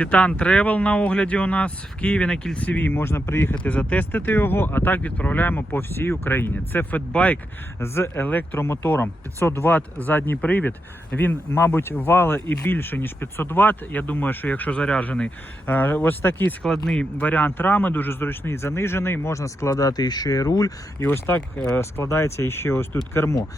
Titan Travel на огляді у нас в Києві на Кільцевій. Можна приїхати затестити його, а так відправляємо по всій Україні. Це фетбайк з електромотором. 500 Вт задній привід. Він, мабуть, вали і більше, ніж 500 Вт. Я думаю, що якщо заряджений. Е, Ось такий складний варіант рами, дуже зручний, занижений. Можна складати ще й руль. І ось так е, складається іще ось тут кермо.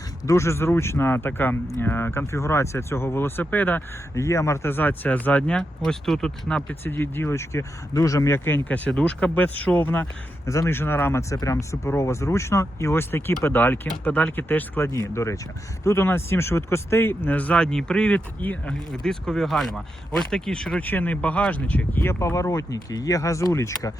Дуже зручна така е, конфігурація цього велосипеда. Є амортизація задня, ось тут от на підсиділочці. Дуже м'якенька сідушка безшовна. Занижена рама це прям суперово зручно. І ось такі педальки. Педальки теж складні, до речі. Тут у нас 7 швидкостей, е, задній привід і е, дискові гальма. Ось такий широченний багажничок, є поворотники, є газулечка,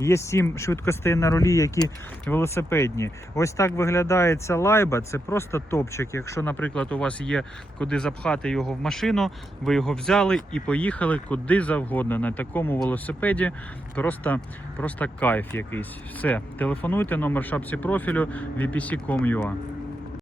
є 7 швидкостей на рулі, які велосипедні. Ось так виглядає ця лайба. Це просто топчик. Якщо, наприклад, у вас є куди запхати його в машину, ви його взяли і поїхали куди завгодно на такому велосипеді. Просто, просто кайф якийсь. Все, телефонуйте, номер шапці профілю vpc.com.ua.